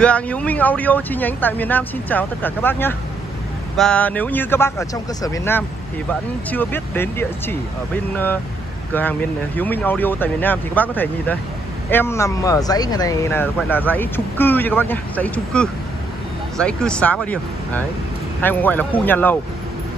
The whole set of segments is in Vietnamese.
Cửa hàng Hiếu Minh Audio chi nhánh tại miền Nam xin chào tất cả các bác nhé. Và nếu như các bác ở trong cơ sở miền Nam thì vẫn chưa biết đến địa chỉ ở bên uh, cửa hàng miền Hiếu Minh Audio tại miền Nam thì các bác có thể nhìn đây. Em nằm ở dãy người này là gọi là dãy chung cư cho các bác nhé Dãy chung cư. Dãy cư xá và điểm Đấy. Hay còn gọi là khu nhà lầu.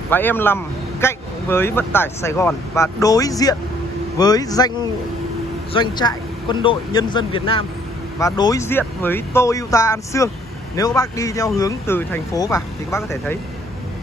Và em nằm cạnh với vận tải Sài Gòn Và đối diện với danh doanh trại quân đội nhân dân Việt Nam và đối diện với Toyota An Sương. Nếu các bác đi theo hướng từ thành phố vào thì các bác có thể thấy.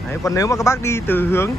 Đấy, còn nếu mà các bác đi từ hướng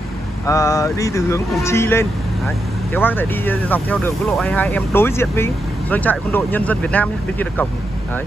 uh, đi từ hướng Củ Chi lên đấy, thì các bác có thể đi dọc theo đường quốc lộ 22 em đối diện với doanh trại quân đội nhân dân Việt Nam nhé bên kia là cổng. Đấy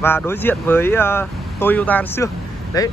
và đối diện với uh, Toyota An Sương. Đấy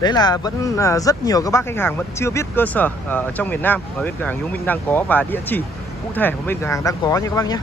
đấy là vẫn uh, rất nhiều các bác khách hàng vẫn chưa biết cơ sở ở trong miền Nam và bên cửa hàng Hiếu Minh đang có và địa chỉ cụ thể của bên cửa hàng đang có nha các bác nhé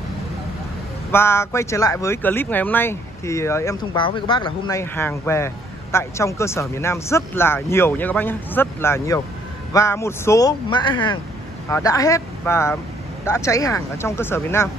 và quay trở lại với clip ngày hôm nay thì ờ, em thông báo với các bác là hôm nay hàng về tại trong cơ sở miền Nam rất là nhiều nha các bác nhé, rất là nhiều. Và một số mã hàng ờ, đã hết và đã cháy hàng ở trong cơ sở miền Nam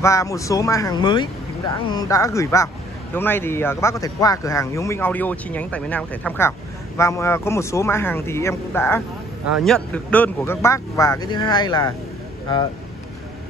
và một số mã hàng mới cũng đã đã gửi vào. Thì hôm nay thì ờ, các bác có thể qua cửa hàng Hiếu Minh Audio chi nhánh tại miền Nam có thể tham khảo. Và có một số mã hàng thì em cũng đã nhận được đơn của các bác và cái thứ hai là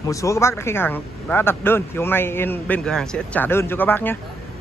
một số các bác đã khách hàng đã đặt đơn thì hôm nay bên, bên cửa hàng sẽ trả đơn cho các bác nhé.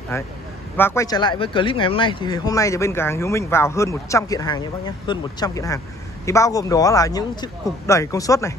Đấy. Và quay trở lại với clip ngày hôm nay thì hôm nay thì bên cửa hàng Hiếu Minh vào hơn 100 kiện hàng nha bác nhé Hơn 100 kiện hàng. Thì bao gồm đó là những chiếc cục đẩy công suất này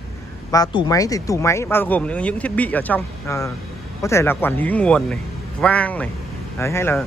Và tủ máy thì tủ máy bao gồm những, những thiết bị ở trong à, Có thể là quản lý nguồn này, vang này Đấy, Hay là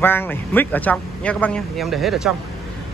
vang này, mic ở trong nha các bác nhé Thì em để hết ở trong.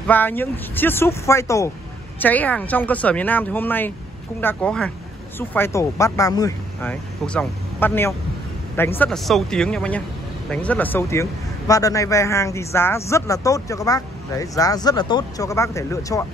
Và những chiếc súp phay tổ cháy hàng trong cơ sở miền Nam thì hôm nay cũng đã có hàng. Súp phai tổ bát 30 Đấy, thuộc dòng bát neo. Đánh rất là sâu tiếng nha bác nhé Đánh rất là sâu tiếng. Và đợt này về hàng thì giá rất là tốt cho các bác. Đấy, giá rất là tốt cho các bác có thể lựa chọn.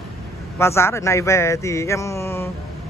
Và giá đợt này về thì em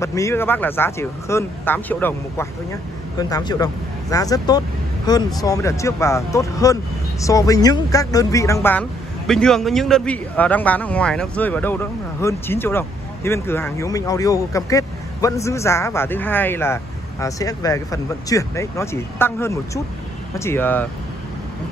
bật mí với các bác là giá chỉ hơn 8 triệu đồng một quả thôi nhé Hơn 8 triệu đồng. Giá rất tốt hơn so với đợt trước và tốt hơn so với những các đơn vị đang bán. Bình thường có những đơn vị ờ, đang bán ở ngoài nó rơi vào đâu đó là hơn 9 triệu đồng. Thì bên cửa hàng Hiếu Minh Audio cam kết vẫn giữ giá và thứ hai là à, sẽ về cái phần vận chuyển. Đấy nó chỉ tăng hơn một chút nó chỉ ờ, uh,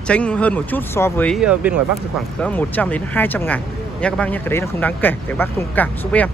tranh hơn một chút so với uh, bên ngoài Bắc thì khoảng cỡ 100 đến 200 ngàn. Nha các bác nhé cái đấy là không đáng kể để các bác thông cảm giúp em.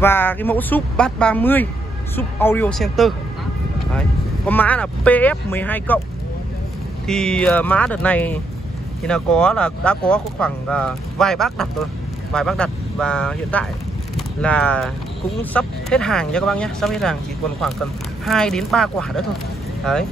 Và cái mẫu súp bát 30 súp audio center. Đấy. có mã là PF 12 cộng. Thì uh, mã đợt này thì là có là đã có khoảng uh, vài bác đặt rồi vài bác đặt. Và hiện tại là cũng sắp hết hàng nha các bác nhé. Sắp hết hàng chỉ còn khoảng cần 2 đến 3 quả nữa thôi. Đấy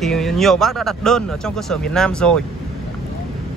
thì nhiều bác đã đặt đơn ở trong cơ sở miền Nam rồi.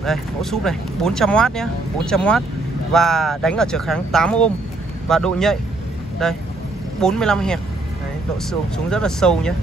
Đây mẫu súp này 400W nhé 400W và đánh ở trở kháng 8 ôm. Và độ nhạy đây 45 hẹp đấy, độ xuống xuống rất là sâu nhé.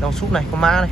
Dòng súp này có mã này.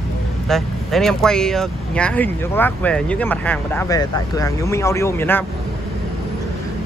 Đây đấy em quay ờ, nhá hình cho các bác về những cái mặt hàng mà đã về tại cửa hàng Hiếu Minh Audio miền Nam.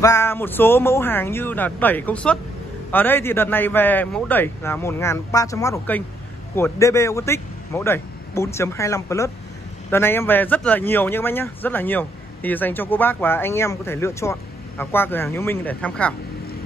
Và một số mẫu hàng như là đẩy công suất ở đây thì đợt này về mẫu đẩy là 1300W của kênh Của DB Acoustic Mẫu đẩy 4.25 Plus. Đợt này em về rất là nhiều nha các bác nhá Rất là nhiều. Thì dành cho cô bác và anh em có thể lựa chọn à, Qua cửa hàng Hiếu Minh để tham khảo.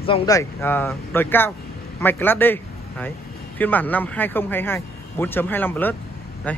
Dòng đẩy à, đời cao Mạch Class D. Đấy Phiên bản năm 2022 4.25 Plus. Đây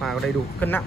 mà đầy đủ cân nặng.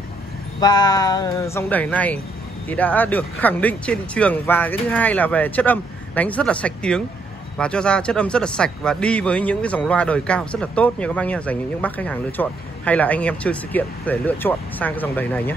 Và dòng đẩy này thì đã được khẳng định trên thị trường. Và cái thứ hai là về chất âm đánh rất là sạch tiếng và cho ra chất âm rất là sạch và đi với những cái dòng loa đời cao rất là tốt nha các bác nhé dành những những bác khách hàng lựa chọn. Hay là anh em chơi sự kiện để lựa chọn sang cái dòng đẩy này nhé.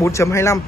4.25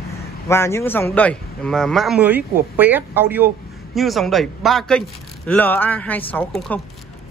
và những dòng đẩy mà mã mới của PS Audio như dòng đẩy 3 kênh LA2600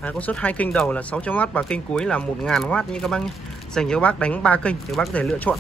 Đấy, có suất hai kênh đầu là 600W và kênh cuối là 1000W như các bác nhé. Dành cho các bác đánh 3 kênh thì các bác có thể lựa chọn.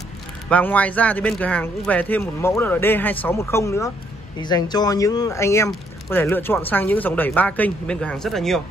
Và ngoài ra thì bên cửa hàng cũng về thêm một mẫu là D2610 nữa. Thì dành cho những anh em có thể lựa chọn sang những dòng đẩy 3 kênh bên cửa hàng rất là nhiều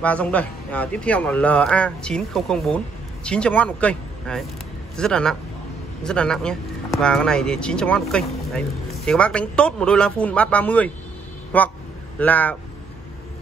Và dòng đẩy à, tiếp theo là LA9004 900W một kênh Đấy, rất là nặng Rất là nặng nhé Và cái này thì 900W một kênh Đấy. Thì các bác đánh tốt một đôi loa full bát 30 Hoặc là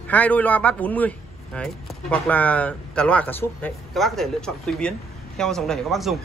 hai đôi loa bát 40 Đấy. Hoặc là cả loa cả súp Đấy. Các bác có thể lựa chọn tùy biến theo dòng đẩy các bác dùng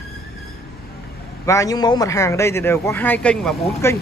và những mẫu mặt hàng ở đây thì đều có hai kênh và bốn kênh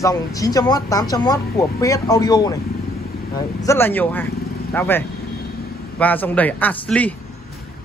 Dòng 900W, 800W của PS Audio này. Đấy, Rất là nhiều hàng đã về. Và dòng đẩy Ashley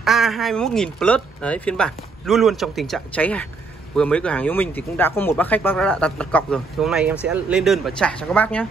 A21000 Plus Đấy, phiên bản. Luôn luôn trong tình trạng cháy hàng. Vừa mới cửa hàng yêu mình thì cũng đã có một bác khách bác đã đặt, đặt cọc rồi. Thì hôm nay em sẽ lên đơn và trả cho các bác nhé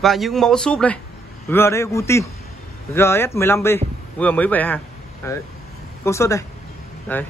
và những mẫu súp đây. GD Gutin GS15B vừa mới về hàng. Đấy. công suất đây. Đấy.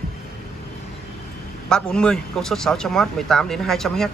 Bát 40 công suất 600W 18 đến 200 Hz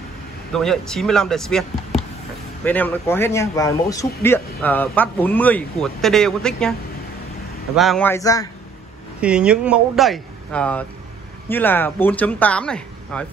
độ nhạy 95 dB bên em nó có hết nhá. Và mẫu súp điện uh, bát 40 của TD Acoustic nhá. Và ngoài ra thì những mẫu đẩy uh, như là 4.8 này Đấy,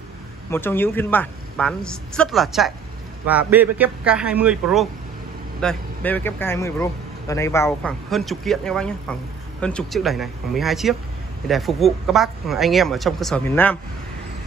một trong những phiên bản bán rất là chạy. Và BBK K20 Pro. Đây BBK K20 Pro. Lần này vào khoảng hơn chục kiện nha các bác nhé khoảng hơn chục chiếc đẩy này khoảng 12 chiếc. Để phục vụ các bác anh em ở trong cơ sở miền Nam.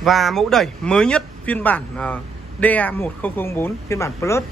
Và mẫu đẩy mới nhất phiên bản uh, DA1004 phiên bản Plus.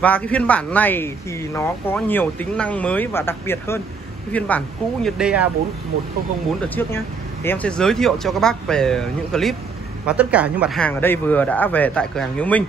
Và cái phiên bản này thì nó có nhiều tính năng mới và đặc biệt hơn. Cái phiên bản cũ như DA41004 đợt trước nhé thì em sẽ giới thiệu cho các bác về những clip và tất cả những mặt hàng ở đây vừa đã về tại cửa hàng Hiếu Minh.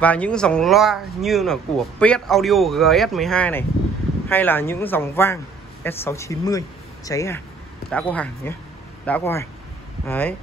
Và những dòng loa như là của PS Audio GS12 này, hay là những dòng vang S690 cháy hàng đã có hàng nhé đã có hàng. Đấy.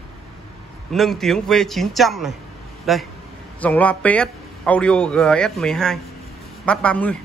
Nâng tiếng V900 này. Đây dòng loa PS Audio GS12 Bass 30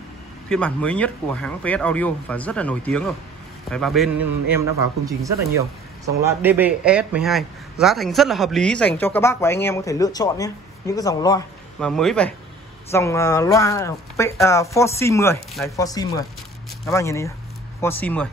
phiên bản mới nhất của hãng PS Audio và rất là nổi tiếng rồi. Đấy, và bên em đã vào công trình rất là nhiều. Dòng loa DBS12 giá thành rất là hợp lý dành cho các bác và anh em có thể lựa chọn nhé. Những cái dòng loa mà mới về. Dòng uh, loa P, uh, 4C10 này 4C10 các bác nhìn đi 4C10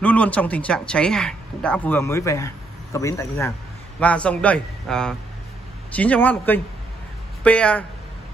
luôn luôn trong tình trạng cháy hàng cũng đã vừa mới về hàng cập bến tại cửa hàng. Và dòng đẩy ờ, uh, 900W một kênh. PA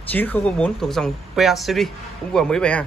9004 thuộc dòng PA series cũng vừa mới về hàng.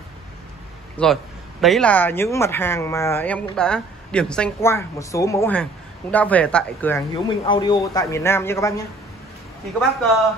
Rồi đấy là những mặt hàng mà em cũng đã điểm danh qua một số mẫu hàng cũng đã về tại cửa hàng Hiếu Minh Audio tại miền Nam nha các bác nhé. Thì các bác uh,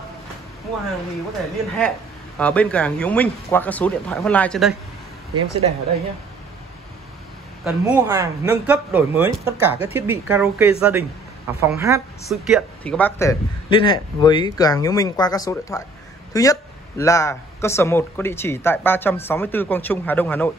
mua hàng thì có thể liên hệ ở bên cửa hàng Hiếu Minh qua các số điện thoại hotline trên đây. Thì em sẽ để ở đây nhé. Cần mua hàng nâng cấp đổi mới tất cả các thiết bị karaoke gia đình À, phòng hát sự kiện thì các bác có thể liên hệ với cửa hàng Hiếu Minh qua các số điện thoại. Thứ nhất là cơ sở 1 có địa chỉ tại 364 Quang Trung Hà Đông Hà Nội.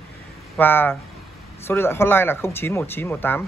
Và số điện thoại hotline là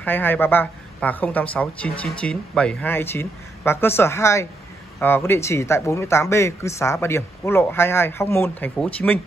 0919182233 và 086 999 729 và cơ sở 2 uh, ờ, có địa chỉ tại 48B cư xá Bà Điểm quốc lộ 22 Hóc Môn thành phố Hồ Chí Minh.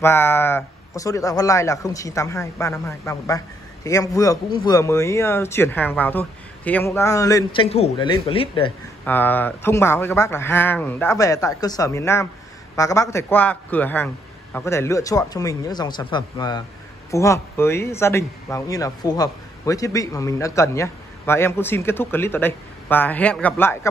Và có số điện thoại hotline là 0982 352 313 thì em vừa cũng vừa mới uh, chuyển hàng vào thôi thì em cũng đã lên tranh thủ để lên clip để à, thông báo với các bác là hàng đã về tại cơ sở miền Nam và các bác có thể qua cửa hàng và có thể lựa chọn cho mình những dòng sản phẩm mà phù hợp với gia đình và cũng như là phù hợp với thiết bị mà mình đã cần nhé. Và em cũng xin kết thúc clip tại đây. Và hẹn gặp lại các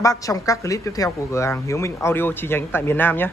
bác trong các clip tiếp theo của cửa hàng Hiếu Minh Audio chi nhánh tại miền Nam nhé.